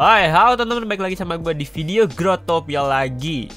Hai, halo teman-teman, balik lagi sama gue di video Grotopia lagi.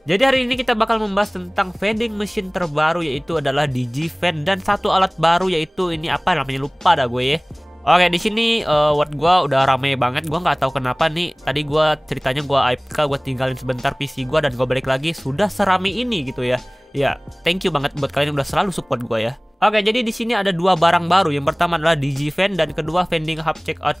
Jadi hari ini kita bakal membahas tentang vending machine terbaru yaitu adalah DigiVend dan satu alat baru yaitu ini apa namanya lupa dah gue ya. Oke di sini uh, word gue udah rame banget gue nggak tahu kenapa nih tadi gue ceritanya gue AFK gue tinggalin sebentar PC gue dan gue balik lagi sudah serami ini gitu ya. Ya thank you banget buat kalian yang udah selalu support gue ya. Oke, jadi di sini ada dua barang baru. Yang pertama adalah DigiVend dan kedua vending hub checkout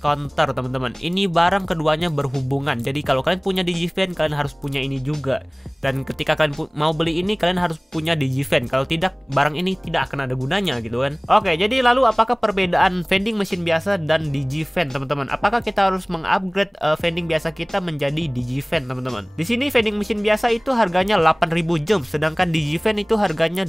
counter, teman-teman. Ini barang keduanya berhubungan. Jadi kalau kalian punya DigiVend, kalian harus punya ini juga. Dan ketika kalian mau beli ini, kalian harus punya DigiVend. Kalau tidak, barang ini tidak akan ada gunanya gitu kan. Oke, jadi lalu apakah perbedaan vending machine biasa dan DigiVend, teman-teman? Apakah kita harus mengupgrade uh, vending biasa kita menjadi DigiVend, teman-teman? Di sini vending machine biasa itu harganya 8000 gems, sedangkan DigiVend itu harganya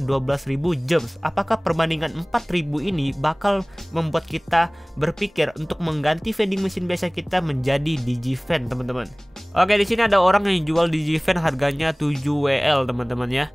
12000 gems. Apakah perbedaan perbandingan 4000 ini bakal membuat kita berpikir untuk mengganti vending machine biasa kita menjadi DigiVend teman-teman. Oke, di sini ada orang yang jual DigiVend harganya 7 WL teman-teman ya.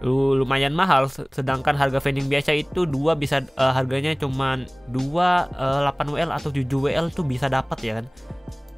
Lumayan mahal sedangkan harga vending biasa itu dua bisa uh, harganya cuman 2 uh, 8 WL atau 7 WL tuh bisa dapat ya kan.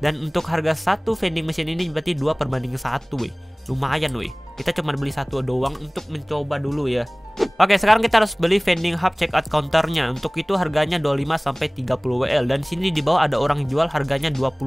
Dan untuk harga satu vending machine ini berarti dua perbanding satu. Lumayan weh. Kita cuma beli satu doang untuk mencoba dulu ya. Oke, sekarang kita harus beli vending hub checkout counternya. Untuk itu harganya 25 sampai 30 WL dan sini di bawah ada orang jual harganya 28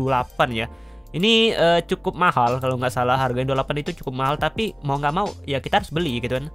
ya. Ini uh, cukup mahal kalau nggak salah harganya 28 itu cukup mahal tapi mau nggak mau ya kita harus beli gitu kan.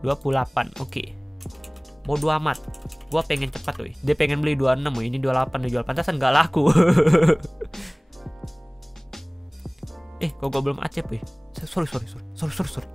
28. Oke. Bodo amat. Gua pengen cepat tuh. Dia pengen beli 26, woy. ini 28 dijual pantasan nggak laku. eh, kok gua belum acep, weh. Sorry, sorry, sorry. Sorry, sorry, sorry.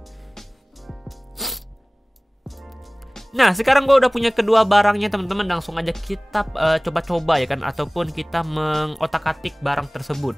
Nah, sekarang gue udah punya kedua barangnya teman-teman. Langsung aja kita uh, coba-coba ya kan, ataupun kita mengotak-atik barang tersebut.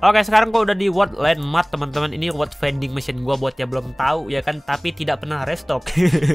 Oke, sekarang gue udah di World Landmark teman-teman. Ini World Vending Machine gue buat yang belum tahu ya kan, tapi tidak pernah restock.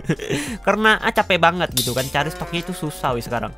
Karena ah, capek banget gitu kan, cari stoknya itu susah wih sekarang.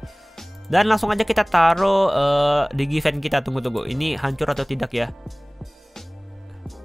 Dan langsung aja kita taruh uh, di event kita. Tunggu-tunggu, ini hancur atau tidak ya?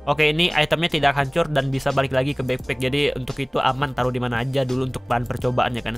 Oke, ini itemnya tidak hancur dan bisa balik lagi ke backpack. Jadi untuk itu aman taruh di mana aja dulu untuk bahan percobaannya kan.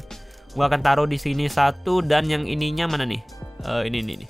Gua akan taruh di sini satu dan yang ininya mana nih? Uh, ini ini nih.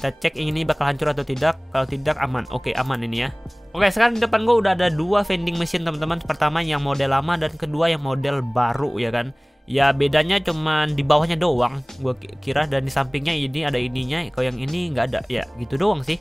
Kita cek ini bakal hancur atau tidak. Kalau tidak aman. Oke, aman ini ya. Oke, sekarang di depan gua udah ada dua vending machine teman-teman. Pertama yang model lama dan kedua yang model baru ya kan. Ya bedanya cuman di bawahnya doang. Gua kira dan di sampingnya ini ada ininya. Kalau yang ini nggak ada. Ya gitu doang sih.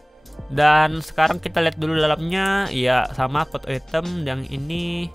Dan sekarang kita lihat dulu dalamnya, ya sama pot item yang ini.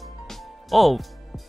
Oh,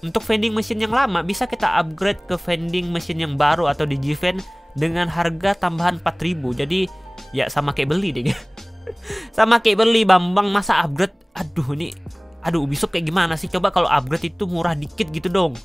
untuk vending machine yang lama bisa kita upgrade ke vending machine yang baru atau DigiVend dengan harga tambahan 4000. Jadi ya sama kayak beli deh. sama kayak beli Bambang masa upgrade. Aduh ini aduh Ubisoft kayak gimana sih? Coba kalau upgrade itu murah dikit gitu dong.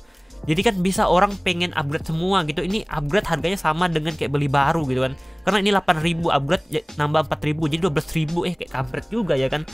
Jadi kan bisa orang pengen upgrade semua gitu. Ini upgrade harganya sama dengan kayak beli baru gitu kan. Karena ini 8000 upgrade ya, nambah 4000 jadi 12000 eh kayak kampret juga ya kan.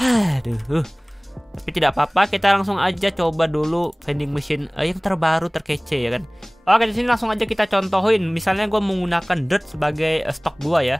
Aduh. Tapi tidak apa-apa, kita langsung aja coba dulu vending machine uh, yang terbaru terkece ya kan. Oke, di sini langsung aja kita contohin. Misalnya gue menggunakan dirt sebagai uh, stok gua ya.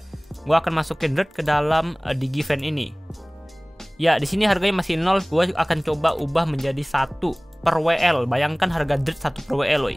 Gua akan masukin dirt ke dalam uh, DigiVend ini. Ya, di sini harganya masih nol. Gua akan coba ubah menjadi satu per WL. Bayangkan harga dirt 1 per WL, woy.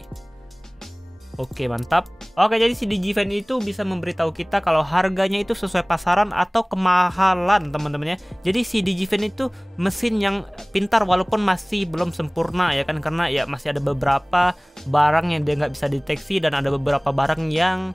Oke, mantap. Oke, jadi si DigiVan itu bisa memberitahu kita kalau harganya itu sesuai pasaran atau kemahalan, teman-teman ya. Jadi si DigiVan itu mesin yang pintar walaupun masih belum sempurna ya kan karena ya masih ada beberapa barang yang dia nggak bisa deteksi dan ada beberapa barang yang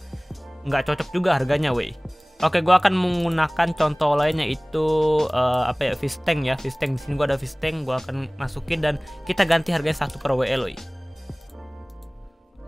nggak cocok juga harganya, wey. Oke, gue akan menggunakan contoh lainnya itu uh, apa ya fish tank ya fish tank di sini gue ada fish tank gue akan masukin dan kita ganti harganya satu per WL.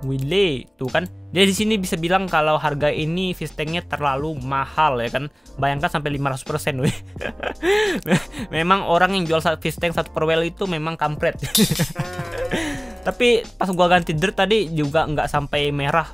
Wile tuh kan. Dia di sini bisa bilang kalau harga ini fish tanknya terlalu mahal ya kan. Bayangkan sampai 500% weh. Memang orang yang jual fish tank satu per WL itu memang kampret. Tapi pas gua ganti dirt tadi juga nggak sampai merah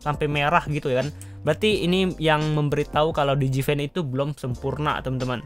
sampai merah gitu ya kan berarti ini yang memberitahu kalau DigiVan itu belum sempurna teman-teman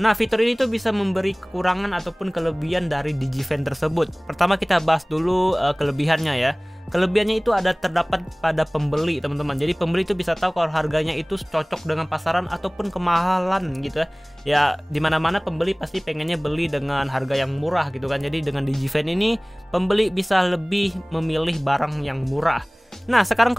nah fitur ini tuh bisa memberi kekurangan ataupun kelebihan dari DigiVan tersebut pertama kita bahas dulu uh, kelebihannya ya Kelebihannya itu ada terdapat pada pembeli, teman-teman. Jadi pembeli itu bisa tahu kalau harganya itu cocok dengan pasaran ataupun kemahalan gitu ya. Ya di mana-mana pembeli pasti pengennya beli dengan harga yang murah gitu kan. Jadi dengan DigiVan ini pembeli bisa lebih memilih barang yang murah. Nah, sekarang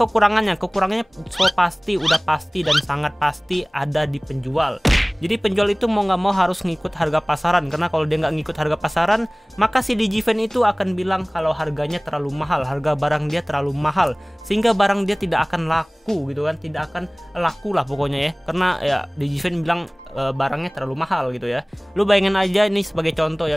kekurangannya. Kekurangannya so pasti, udah pasti dan sangat pasti ada di penjual. Jadi penjual itu mau nggak mau harus ngikut harga pasaran karena kalau dia nggak ngikut harga pasaran maka si Digiven itu akan bilang kalau harganya terlalu mahal, harga barang dia terlalu mahal sehingga barang dia tidak akan laku gitu kan, tidak akan laku lah pokoknya ya karena ya Digiven bilang e, barangnya terlalu mahal gitu ya. Lu bayangin aja ini sebagai contoh ya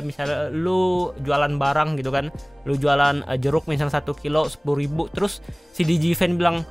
misalnya lu jualan barang gitu kan, lu jualan e, jeruk misalnya satu kilo sepuluh ribu terus si Digiven bilang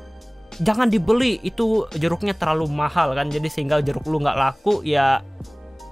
jangan dibeli itu jeruknya terlalu mahal kan. Jadi sehingga jeruk lu nggak laku ya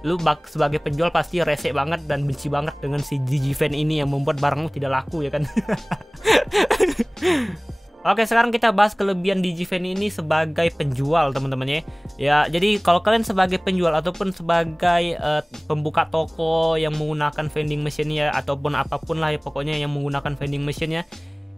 lu bak sebagai penjual pasti rese banget dan benci banget dengan si Digiven ini yang membuat barangmu tidak laku ya kan Oke sekarang kita bahas kelebihan Digiven ini sebagai penjual teman-teman ya. Ya jadi kalau kalian sebagai penjual ataupun sebagai uh, pembuka toko yang menggunakan vending machine ya Ataupun apa pun lah ya pokoknya yang menggunakan vending machine ya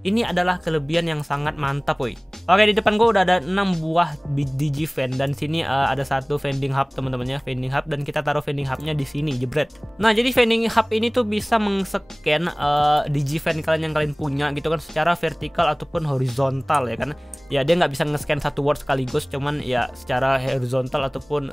ini adalah kelebihan yang sangat mantap woi. Oke di depan gue udah ada 6 buah digiven dan sini uh, ada satu vending hub teman-teman ya vending hub dan kita taruh vending hubnya di sini jebret. Nah jadi vending hub ini tuh bisa mengscan uh, digiven kalian yang kalian punya gitu kan secara vertikal ataupun horizontal ya kan? Ya dia nggak bisa nge-scan satu word sekaligus cuman ya secara horizontal ataupun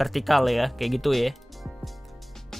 vertikal ya. Kayak gitu ya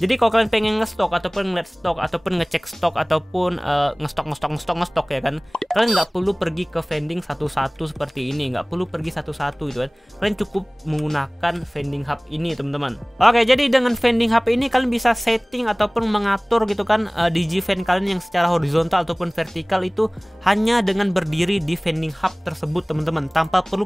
jadi kalau kalian pengen ngestok ataupun ngeliat stok ataupun ngecek stok ataupun uh, ngestok ngestok ngestok ngestok ya kan, kalian nggak perlu pergi ke vending satu-satu seperti ini, nggak perlu pergi satu-satu gitu kan. Kalian cukup menggunakan vending hub ini teman-teman. Oke, jadi dengan vending hub ini kalian bisa setting ataupun mengatur gitu kan uh, di vend kalian yang secara horizontal ataupun vertikal itu hanya dengan berdiri di vending hub tersebut teman-teman, tanpa perlu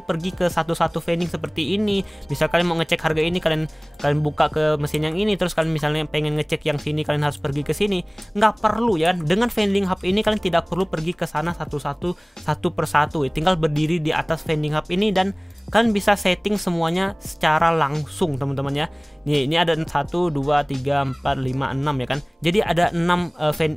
pergi ke satu-satu vending seperti ini. Misal kalian mau ngecek harga ini kalian kalian buka ke mesin yang ini terus kalian misalnya kalian pengen ngecek yang sini kalian harus pergi ke sini. Nggak perlu ya. Dengan vending hub ini kalian tidak perlu pergi ke sana satu-satu satu persatu. Ya. tinggal berdiri di atas vending hub ini dan kalian bisa setting semuanya secara langsung teman-teman ya. Nih ini ada 1 2 3 4 5 6 ya kan. Jadi ada 6 uh, fan,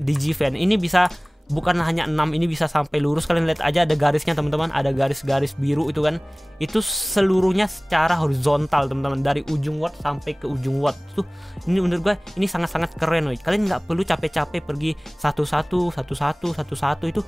digi fan ini bisa bukan hanya 6 ini bisa sampai lurus. Kalian lihat aja ada garisnya teman-teman. Ada garis-garis biru itu kan. Itu seluruhnya secara horizontal teman-teman. Dari ujung watt sampai ke ujung watt tuh ini menurut gue ini sangat-sangat keren loh kalian nggak perlu capek-capek pergi satu-satu satu-satu satu-satu. Itu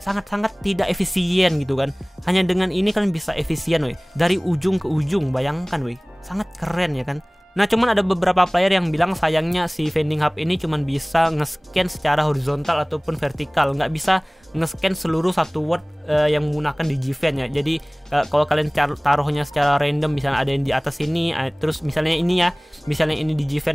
sangat-sangat tidak efisien gitu kan. Hanya dengan ini kalian bisa efisien woi dari ujung ke ujung bayangkan woi sangat keren ya kan Nah cuman ada beberapa player yang bilang sayangnya si vending hub ini cuman bisa nge-scan secara horizontal ataupun vertikal. Nggak bisa nge-scan seluruh satu word uh, yang menggunakan digiven ya. Jadi uh, kalau kalian taruhnya secara random misalnya ada yang di atas ini uh, terus misalnya ini ya misalnya ini digiven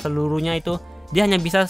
seluruhnya itu dia hanya bisa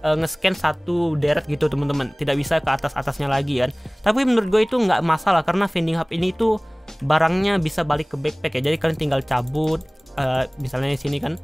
uh, nge-scan satu deret gitu teman-teman. Tidak bisa ke atas atasnya lagi kan. Tapi menurut gue itu nggak masalah karena vending hub ini tuh barangnya bisa balik ke backpack ya. Jadi kalian tinggal cabut uh, misalnya di sini kan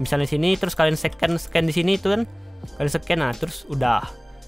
misalnya di sini terus kalian scan scan di sini itu kan kalian scan nah terus udah.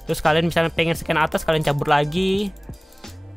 Terus kalian misalnya pengen scan atas kalian cabut lagi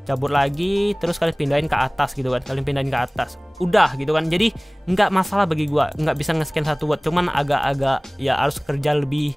cabut lagi terus kalian pindahin ke atas gitu kan kalian pindahin ke atas. Udah gitu kan jadi nggak masalah bagi gua nggak bisa nge-scan satu word cuman agak-agak ya harus kerja lebih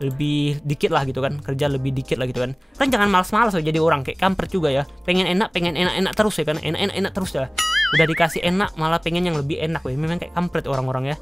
lebih dikit lah gitu kan kerja lebih dikit lah gitu kan. Kan jangan malas-malas jadi orang kayak kampret juga ya. Pengen enak pengen enak-enak terus ya kan enak-enak enak terus ya. Udah dikasih enak malah pengen yang lebih enak weh. Memang kayak kampret orang-orang ya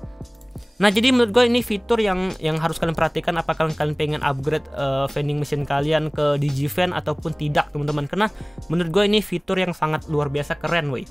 Nah jadi menurut gue ini fitur yang yang harus kalian perhatikan apakah kalian pengen upgrade uh, vending machine kalian ke DigiVan ataupun tidak teman-teman. Karena menurut gue ini fitur yang sangat luar biasa keren woi.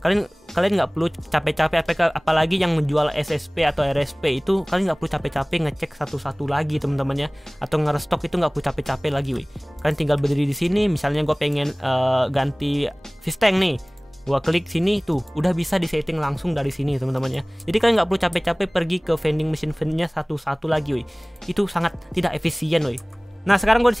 Kalian kalian nggak perlu capek-capek apalagi yang menjual SSP atau RSP itu kalian nggak perlu capek-capek ngecek satu-satu lagi teman-teman ya. Atau ngerestok itu nggak perlu capek-capek lagi woi. Kalian tinggal berdiri di sini misalnya gue pengen uh, ganti fish tank nih gua klik sini tuh udah bisa disetting langsung dari sini teman-teman ya jadi kalian nggak perlu capek-capek pergi ke vending machine vendingnya satu-satu lagi woi itu sangat tidak efisien woi Nah sekarang gue di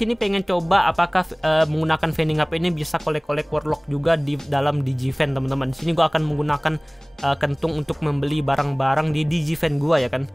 sini pengen coba apakah uh, menggunakan vending hub ini bisa kolek-kolek warlock juga di dalam DigiVan teman-teman. Di sini gue akan menggunakan uh, kentung untuk membeli barang-barang di DigiVan gue ya kan.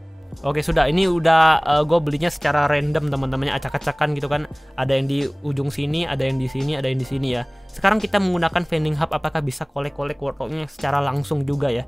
Oke sudah. Ini udah uh, eh, gue belinya secara random teman-temannya acak-acakan gitu kan. Ada yang di ujung sini ada yang di sini ada yang di sini ya. Sekarang kita menggunakan vending hub apakah bisa kolek-kolek worklocknya secara langsung juga ya?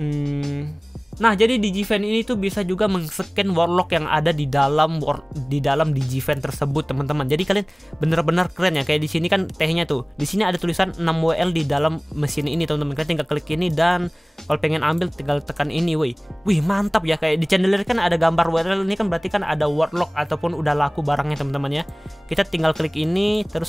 Hmm, Nah, jadi Digiven ini tuh bisa juga mengscan warlock yang ada di dalam war, di dalam Digiven tersebut, teman-teman. Jadi kalian benar-benar keren ya. Kayak di sini kan tehnya tuh. Di sini ada tulisan 6WL di dalam mesin ini, teman-teman. Kalian tinggal klik ini dan kalau pengen ambil tinggal tekan ini, wih. Wih, mantap ya. Kayak di chandelier kan ada gambar WL ini kan berarti kan ada warlock ataupun udah laku barangnya, teman-teman ya. Kita tinggal klik ini terus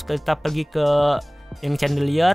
kita pergi ke yang chandelier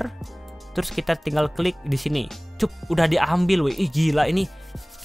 terus kita tinggal klik di sini cup udah diambil ih gila ini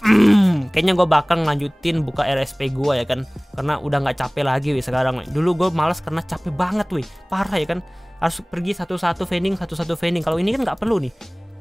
kayaknya gue bakal ngelanjutin buka RSP gue ya kan. Karena udah nggak capek lagi weh sekarang. Dulu gue males karena capek banget weh parah ya kan. Harus pergi satu-satu vending satu-satu vending. Kalau ini kan nggak perlu nih.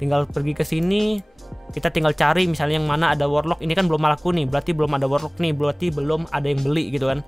Tinggal pergi ke sini kita tinggal cari misalnya yang mana ada warlock. Ini kan belum laku nih berarti belum ada warlock nih berarti belum ada yang beli gitu kan.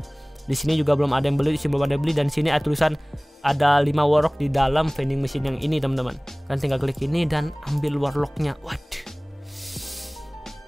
Di sini juga belum ada yang beli di sini belum ada yang beli dan di sini ada tulisan ada 5 warlock di dalam vending machine yang ini teman-teman. Kan tinggal klik ini dan ambil warlocknya. Hmm,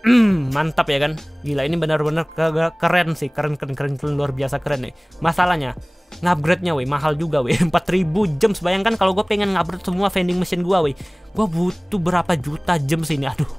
mantap ya kan? Gila ini benar-benar keren sih. Keren keren keren keren luar biasa keren nih. Masalahnya ngupgrade nya weh mahal juga weh. 4000 jam bayangkan kalau gue pengen ngupgrade semua vending machine gue weh. Gue butuh berapa juta jam sih ini? Aduh.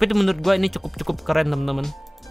Tapi itu menurut gue ini cukup cukup keren teman-teman.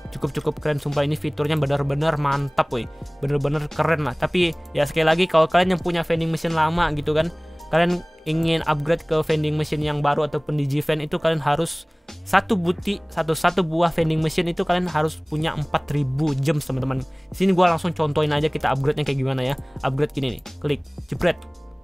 Cukup cukup keren sumpah. Ini fiturnya benar-benar mantap woi bener-bener keren lah. Tapi ya sekali lagi kalau kalian yang punya vending machine lama gitu kan kalian ingin upgrade ke vending machine yang baru ataupun di G-Vend itu kalian harus satu buti satu satu buah vending machine itu kalian harus punya 4000 jam teman-teman sini gua langsung contohin aja kita upgrade nya kayak gimana ya upgrade gini nih klik jepret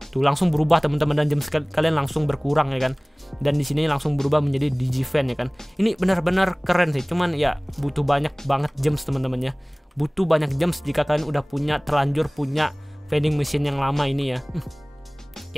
tuh langsung berubah teman-teman dan jam kalian langsung berkurang ya kan dan di sini langsung berubah menjadi Digivan ya kan. Ini benar-benar keren sih, cuman ya butuh banyak banget jam teman-teman ya. Butuh banyak jam jika kalian udah punya terlanjur punya vending machine yang lama ini ya.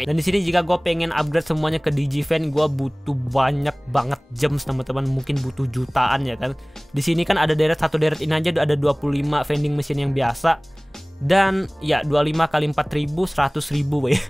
Dan di sini jika gue pengen upgrade semuanya ke Digivan, gue butuh banyak banget jam teman-teman, mungkin butuh jutaan ya kan. Di sini kan ada deret satu deret ini aja ada 25 vending machine yang biasa. Dan ya 25 kali 4000 100 ribu ya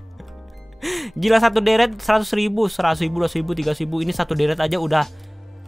Gila satu deret 100 ribu 100 ribu 200 ribu 300 ribu. Ini satu deret aja udah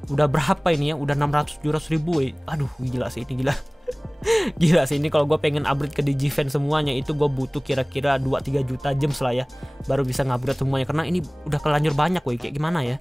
Udah berapa ini ya? Udah 600 700 ribu eh. Aduh gila sih ini gila Gila sih ini kalau gue pengen upgrade ke Digivan semuanya Itu gue butuh kira-kira 2-3 juta jam lah ya Baru bisa ngupgrade semuanya Karena ini udah kelanjur banyak woi Kayak gimana ya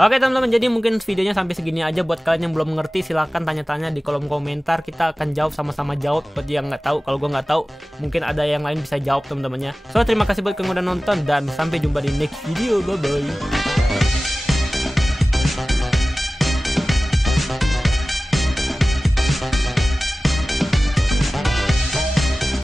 Oke teman-teman, jadi mungkin videonya sampai segini aja. Buat kalian yang belum mengerti, silahkan tanya-tanya di kolom komentar. Kita akan jawab sama-sama jawab. Buat yang nggak tahu, kalau gue nggak tahu, mungkin ada yang lain bisa jawab teman-temannya. So, terima kasih buat kalian udah nonton dan sampai jumpa di next video. Bye-bye.